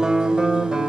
Música